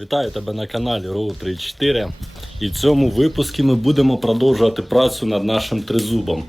Вітаю тебе на каналі Row 34. І в цьому випуску ми будемо продовжувати працю над нашим тризубом,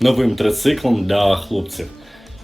новим трициклом для хлопців.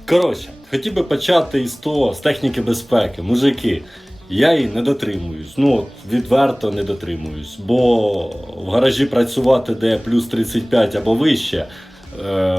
Коротше, хотів би почати із того, з техніки безпеки. Мужики, я її не дотримуюсь. Ну, відверто не дотримуюсь. Бо в гаражі працювати, де плюс 35 або вище, е,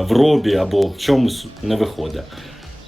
в робі або в чомусь не виходить.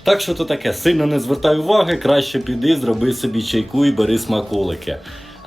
Так що то таке, сильно не звертай уваги, краще піди, зроби собі чайку і бери смаколики.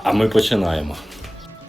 А ми починаємо.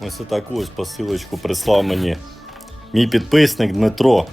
Ось таку ось посилочку прислав мені мій підписник Дмитро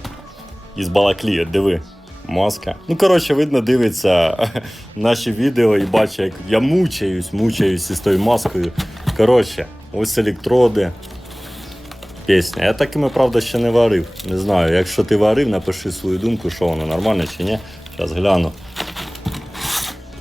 із Балаклія, диви. Маска. Ну, коротше, видно, дивиться наші відео і бачить, як я мучаюсь, мучаюсь із тою маскою. Коротше, ось електроди. Пісня. Я такими, правда, ще не варив. Не знаю. Якщо ти варив, напиши свою думку, що воно нормально чи ні. Зараз гляну.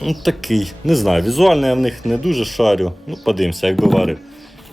Ну, такий. Не знаю, візуально я в них не дуже шарю. Ну, подивимося, якби варив.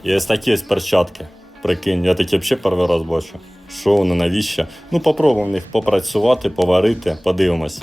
І ось такі ось перчатки. Прикинь, я такі взагалі перший раз бачу. Що воно, навіщо? Ну, попробуємо в них попрацювати, поварити, подивимось.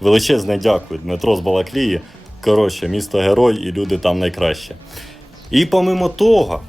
Величезне дякую, Дмитро з Балаклії. Коротше, місто герой і люди там найкраще. І помимо того,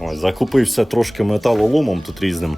ось, закупився трошки металоломом тут різним.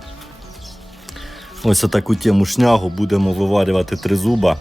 Ось таку тему шнягу будемо виварювати три зуба.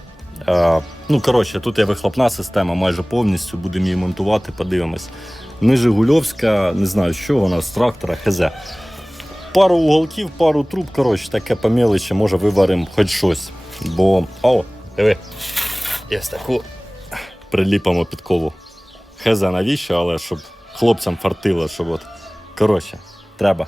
Е, ну, коротше, тут є вихлопна система майже повністю, будемо її монтувати, подивимось. Ми Жигульовська, не знаю, що вона з трактора, хз. Пару уголків, пару труб, коротше, таке по мелочі, може виваримо хоч щось. Бо. О, диви. Є таку приліпимо під колу. Хз навіщо, але щоб хлопцям фартило, щоб от. Коротше, треба.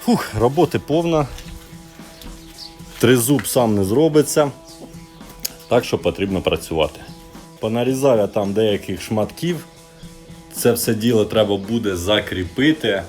Фух, роботи повна. Тризуб сам не зробиться. Так що потрібно працювати. Понарізав я там деяких шматків. Це все діло треба буде закріпити.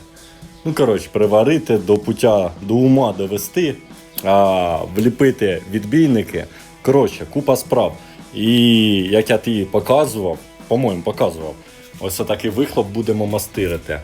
Ну, коротше, приварити до пуття, до ума довести, а, вліпити відбійники. Коротше, купа справ. І як я тобі показував, по-моєму, показував, ось такий вихлоп будемо мастирити.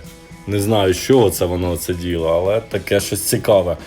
Не знаю, з чого це воно це діло, але таке щось цікаве.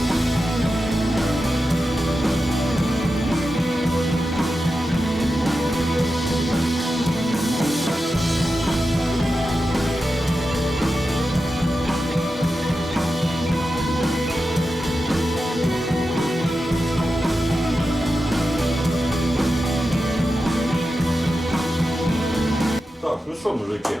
Мужики,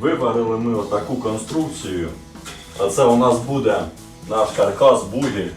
виварили ми отаку конструкцію. А це у нас буде наш каркас бугель.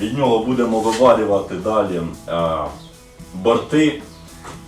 Від нього будемо виварювати далі е, борти.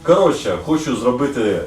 Коротше, хочу зробити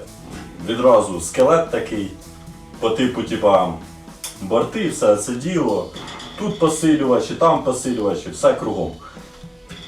відразу скелет такий по типу, типа, борти, все це діло. Тут посилювачі, там посилювачі, все кругом.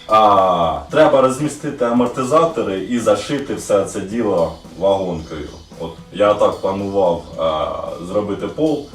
А, треба розмістити амортизатори і зашити все це діло вагонкою. От я так планував а, зробити пол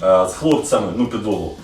а, з хлопцями, ну підлогу.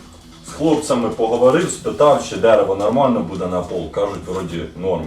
З хлопцями поговорив, спитав, чи дерево нормально буде на пол. Кажуть, вроді норм.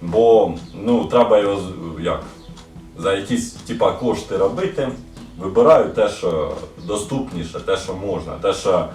Бо ну, треба його як, за якісь типа, кошти робити. Вибираю те, що доступніше, те, що можна, те, що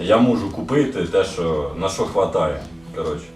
я можу купити, те, що на що. Коротше.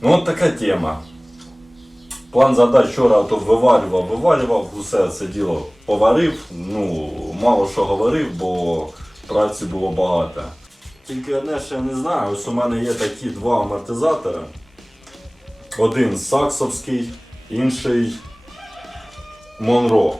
Ну от така тема. План задач вчора то вивалював, вивалював, усе це діло поварив. Ну, мало що говорив, бо праці було багато. Тільки одне, що я не знаю, ось у мене є такі два амортизатори. Один саксовський, інший Монро.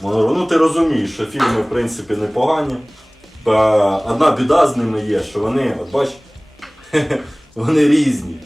Монро. Ну ти розумієш, що фільми в принципі непогані. Одна біда з ними є, що вони, от бач, вони різні,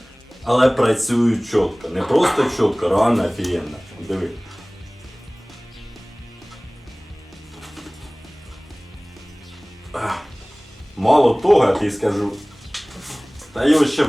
але працюють чітко. Не просто чітко, реально офігенно. Диви. Мало того, я тобі скажу. Та його ще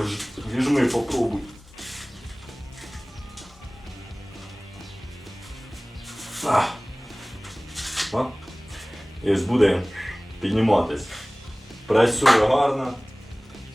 віжми попробуй. І ось буде підніматись. Працює гарно,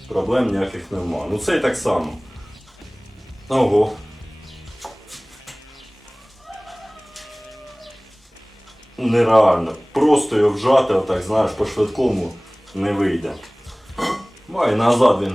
проблем ніяких нема. Ну це і так само. Ого. Нереально. Просто його вжати, отак, знаєш, по швидкому не вийде. Ну і назад він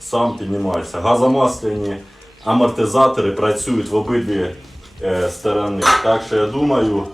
сам піднімається. Газомасляні амортизатори працюють в обидві е, сторони. Так що я думаю,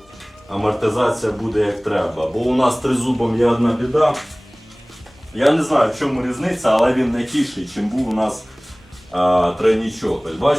амортизація буде як треба. Бо у нас тризубом є одна біда. Я не знаю, в чому різниця, але він не тіший, чим був у нас а, тройнічок. Ось бач?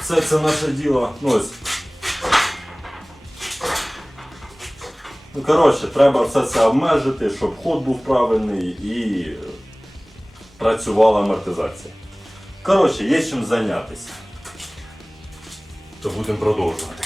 Все це наше діло. Ну. Ну, коротше, треба все це обмежити, щоб ход був правильний і працювала амортизація. Коротше, є чим зайнятися. То будемо продовжувати.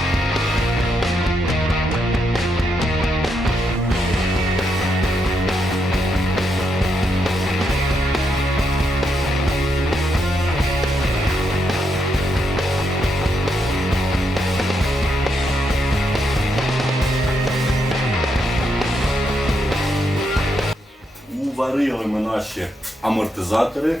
Наші амортизатори.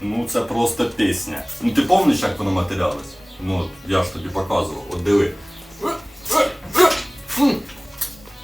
Ну це просто пісня. Ну ти пам'ятаєш, як воно матеріалось? Ну я ж тобі показував, от диви.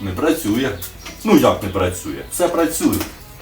Не працює. Ну як не працює? Все працює.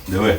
Диви.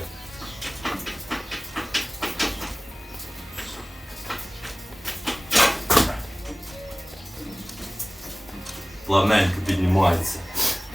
Плавненько піднімається.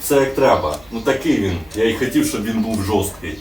Все як треба. Ну такий він. Я і хотів, щоб він був жорсткий.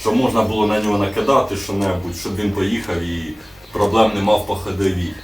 Щоб можна було на нього накидати що-небудь, щоб він поїхав і проблем не мав по ходовій.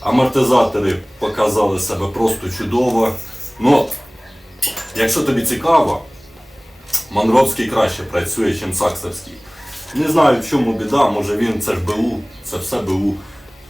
Амортизатори показали себе просто чудово. Ну, якщо тобі цікаво, Монровський краще працює, ніж Саксовський. Не знаю, в чому біда, може він це ж БУ, це все БУ.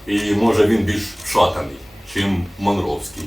І може він більш вшатаний, ніж Монровський.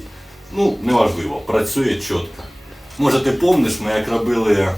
Ну, неважливо, працює чітко. Може ти помниш, ми як робили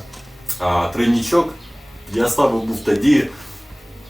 а, тройнічок, я ставив був тоді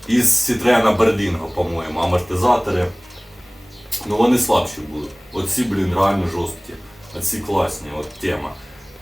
із Citroen Berlingo, по-моєму, амортизатори. Ну вони слабші були. Оці, блін, реально жорсткі. Оці класні, от тема.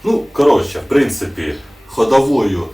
Ну, коротше, в принципі, ходовою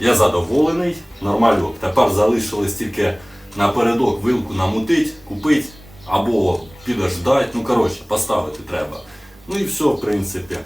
я задоволений, нормальок. Тепер залишилось тільки напередок вилку намутить, купити або підождати. Ну, коротше, поставити треба. Ну і все, в принципі.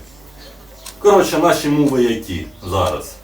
Коротше, наші мови які зараз.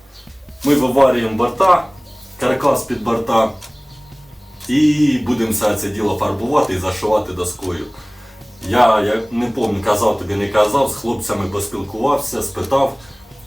Ми виварюємо борта, каркас під борта. І будемо все це діло фарбувати і зашивати доскою. Я, я не пам'ятаю, казав тобі, не казав, з хлопцями поспілкувався, спитав,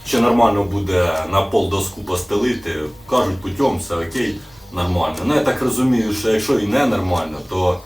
чи нормально буде на пол доску постелити. Кажуть, путем все окей, нормально. Ну я так розумію, що якщо і не нормально, то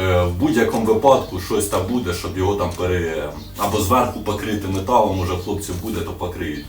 в будь-якому випадку щось там буде, щоб його там пере... або зверху покрити металом, може хлопців буде, то покриють.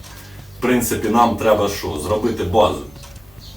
В принципі, нам треба що? Зробити базу.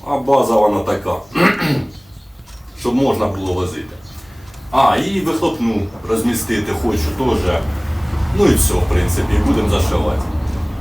А база вона така щоб можна було возити. А, і вихлопну розмістити хочу теж. Ну і все, в принципі, будемо зашивати.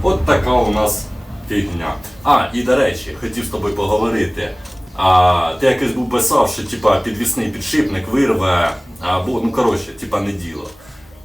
От така у нас фігня. А, і до речі, хотів з тобою поговорити. А, ти якось був писав, що типа, підвісний підшипник вирве, або, ну коротше, типа не діло.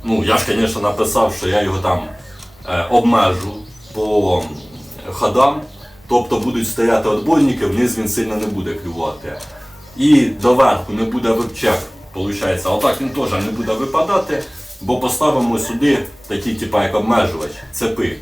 Ну, я ж, звісно, написав, що я його там е, обмежу по ходам. Тобто будуть стояти отбойники, вниз він сильно не буде клювати. І доверху не буде випчак, виходить. Отак він теж не буде випадати, бо поставимо сюди такі, типа, як обмежувач, цепи.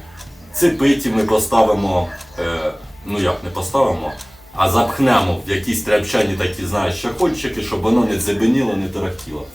Цепи ті ми поставимо, е, ну як не поставимо, а запхнемо в якісь тряпчані такі, знаєш, щакольчики, щоб воно не дзебеніло, не тарахтіло.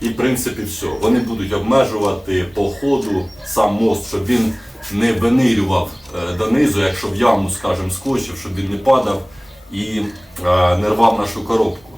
І в принципі все. Вони будуть обмежувати по ходу сам мост, щоб він не винирював е, донизу, якщо в яму, скажімо, скочив, щоб він не падав і е, не рвав нашу коробку.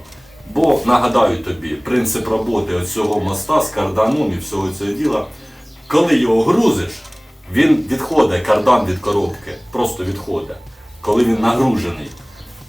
Бо нагадаю тобі, принцип роботи цього моста з карданом і всього цього діла, коли його грузиш, він відходить кардан від коробки, просто відходить, коли він нагружений.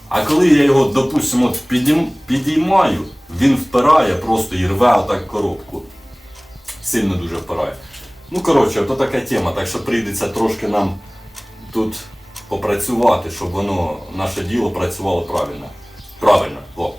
А коли я його, допустимо, підіймаю, він впирає просто і рве отак коробку. Сильно дуже впирає. Ну, коротше, то така тема, так що прийдеться трошки нам тут попрацювати, щоб воно, наше діло працювало правильно. Правильно. О.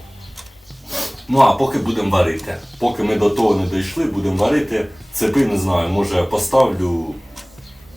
Ну а поки будемо варити. Поки ми до того не дійшли, будемо варити. Цепи не знаю, може поставлю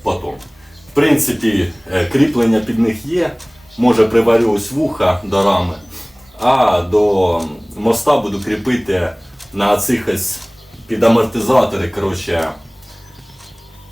потім. В принципі, е, кріплення під них є. Може приварю ось вуха до рами, а до моста буду кріпити на цих під амортизатори, коротше.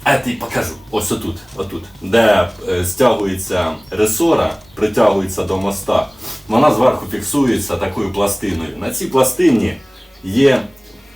А я покажу. Ось отут, отут, де е, стягується ресора, притягується до моста. Вона зверху фіксується такою пластиною. На цій пластині є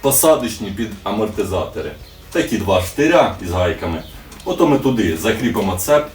посадочні під амортизатори. Такі два штиря із гайками. Ото ми туди закріпимо цеп.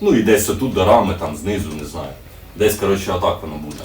Ну і десь отут до рами, там знизу, не знаю. Десь, коротше, отак воно буде.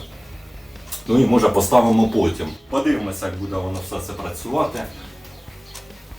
Ну і може поставимо потім. Подивимося, як буде воно все це працювати.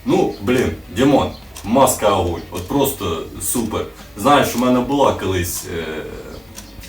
Ну, блін, Дімон, маска огонь. От просто супер. Знаєш, у мене була колись е,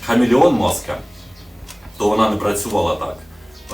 хамелеон маска, то вона не працювала так.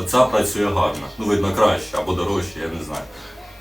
Оця працює гарно. Ну, видно, краще або дорожче, я не знаю.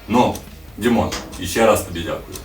Ну, Дімон, і ще раз тобі дякую.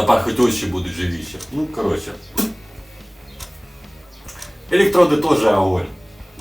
Тепер хоч очі будуть живіші. Ну, коротше. Електроди теж огонь.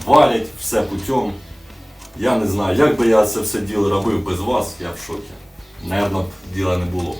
Валять все путем. Я не знаю, як би я це все діло робив без вас, я в шокі. Наверно, діла не було.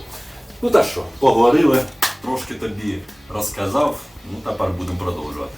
Ну та що, поговорили, трошки тобі розказав, ну тепер будемо продовжувати.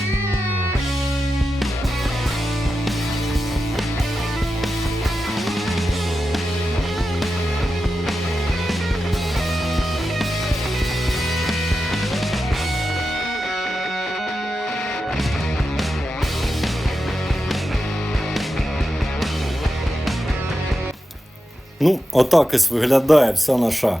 Ну, отак ось виглядає вся наша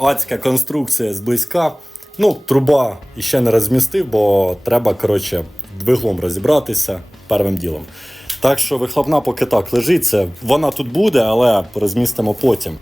адська конструкція зблизька. Ну, труба іще не розмістив, бо треба, коротше, двиглом розібратися первим ділом. Так що вихлопна поки так лежить, вона тут буде, але розмістимо потім.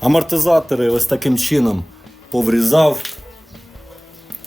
Амортизатори ось таким чином поврізав.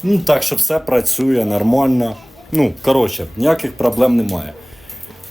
Ну, так що все працює нормально. Ну, коротше, ніяких проблем немає.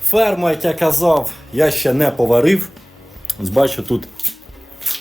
Ферма, як я казав, я ще не поварив. Ось бачу, тут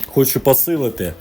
хочу посилити.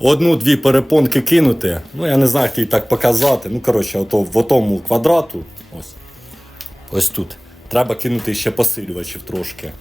Одну-дві перепонки кинути. Ну, я не знаю, як її так показати. Ну, коротше, ото, в отому квадрату. Ось. Ось тут. Треба кинути ще посилювачів трошки.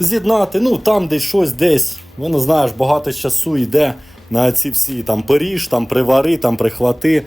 З'єднати, ну там десь щось десь. Воно знаєш, багато часу йде на ці всі там поріж, там привари, там прихвати.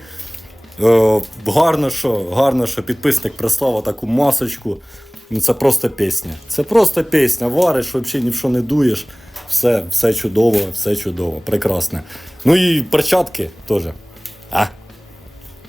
Е, гарно, що, гарно, що підписник прислав таку масочку. Ну, це просто пісня. Це просто пісня. Вариш, взагалі ні в що не дуєш. Все, все чудово, все чудово, прекрасне. Ну і перчатки теж. А?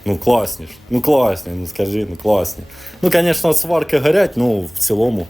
Ну класні ж. Ну класні, ну скажи, ну класні. Ну, звісно, сварки горять, ну в цілому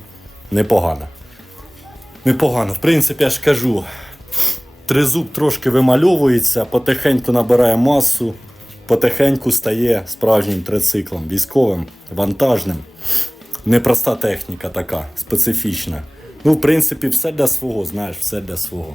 непогано. Непогано. В принципі, я ж кажу. Тризуб трошки вимальовується, потихеньку набирає масу, потихеньку стає справжнім трициклом, військовим, вантажним. Непроста техніка така, специфічна. Ну, в принципі, все для свого, знаєш, все для свого.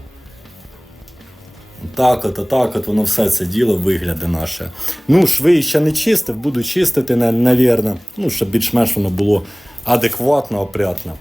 Так от, отак от воно все це діло вигляде наше. Ну, шви ще не чистив, буду чистити, на- навірно. Ну, щоб більш-менш воно було адекватно, опрятно.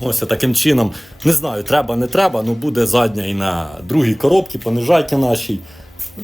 Ось таким чином. Не знаю, треба, не треба, ну буде задня і на другій коробці, понижайки нашій.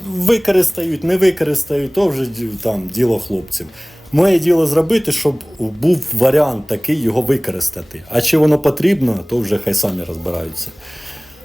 Використають, не використають, то вже там діло хлопців. Моє діло зробити, щоб був варіант такий його використати. А чи воно потрібно, то вже хай самі розбираються.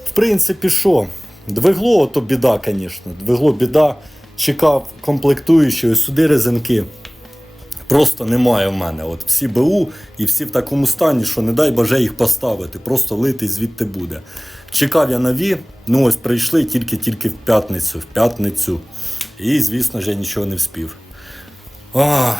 В принципі, що? Двигло то біда, звісно. Двигло біда. Чекав комплектуючі, сюди резинки. Просто немає в мене. От всі БУ і всі в такому стані, що не дай Боже їх поставити, просто лити звідти буде. Чекав я нові, ну ось прийшли тільки-тільки в п'ятницю, в п'ятницю. І, звісно ж, я нічого не вспів. Ах.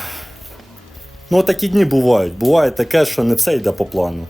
Ну, такі дні бувають. Буває таке, що не все йде по плану.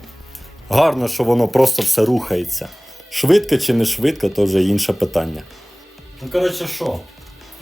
Гарно, що воно просто все рухається. Швидко чи не швидко, то вже інше питання. Ну, коротше, що?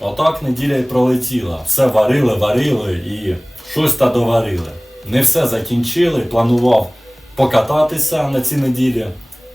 Отак неділя й пролетіла. Все варили, варили і щось та доварили. Не все закінчили, планував покататися на цій неділі.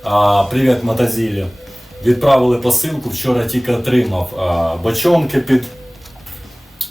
А, привіт, мотозілі. Відправили посилку, вчора тільки отримав а, бочонки під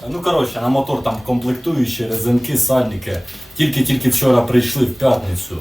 Ну, коротше, на мотор там комплектуючі, резинки, сальники. Тільки-тільки вчора прийшли в п'ятницю.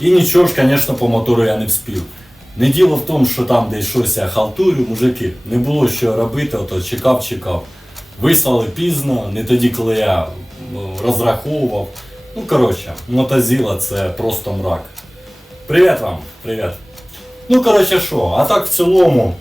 І нічого ж, звісно, по мотору я не вспів. Не діло в тому, що там десь щось я халтурю, мужики, не було що робити, ото чекав, чекав. Вислали пізно, не тоді, коли я ну, розраховував. Ну, коротше, мотозіла це просто мрак. Привіт вам, привіт. Ну, коротше, що, а так в цілому,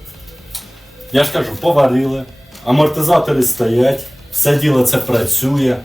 я ж кажу, поварили, амортизатори стоять, все діло це працює.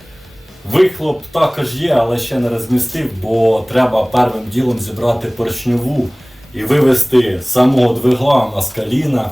Вихлоп також є, але ще не розмістив, бо треба первим ділом зібрати поршньову і вивести самого двигла на скаліна,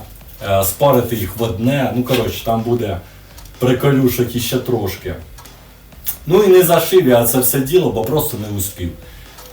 е, спарити їх в одне. Ну, коротше, там буде приколюшок іще трошки. Ну і не зашив я це все діло, бо просто не успів.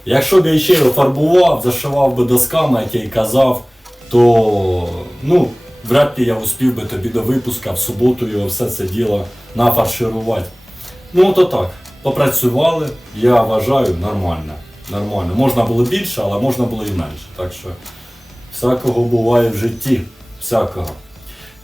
Якщо б я ще його фарбував, зашивав би досками, як я й казав, то ну, вряд ли я успів би тобі до випуска в суботу його все це діло нафарширувати. Ну то так, попрацювали, я вважаю, нормально. Нормально. Можна було більше, але можна було і менше. Так що всякого буває в житті. Всякого.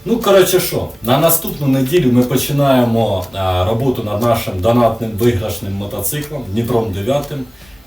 Ну, коротше що, на наступну неділю ми починаємо а, роботу над нашим донатним виграшним мотоциклом Дніпром 9,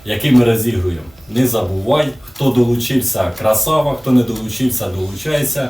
який ми розігруємо. Не забувай, хто долучився, красава, хто не долучився, долучайся.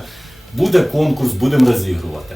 Буде конкурс, будемо розігрувати.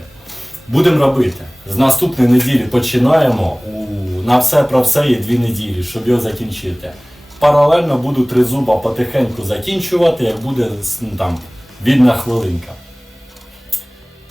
Будемо робити. З наступної неділі починаємо. У, на все про все є дві неділі, щоб його закінчити. Паралельно буду три зуба потихеньку закінчувати, як буде ну, там вільна хвилинка.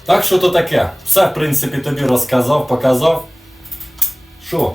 Так що то таке. Все, в принципі, тобі розказав, показав. Що?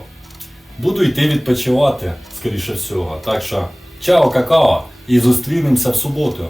Буду йти відпочивати, скоріше всього. Так що, чао, какао, і зустрінемося в суботу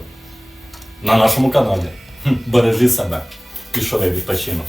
на нашому каналі. Бережи себе. Пішов я відпочинок.